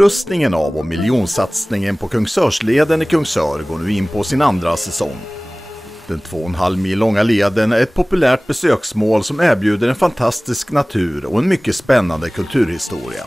Upprustningen av och miljonsatsningen på Kungsörsleden i Kungsör går nu in på sin andra säsong. Den 2,5 mil långa leden är ett populärt besöksmål som erbjuder en fantastisk natur och en mycket spännande kulturhistoria.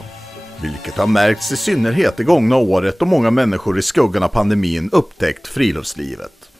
Vilket har märkts i synnerhet det gångna året då många människor i skuggan av pandemin upptäckt friluftslivet.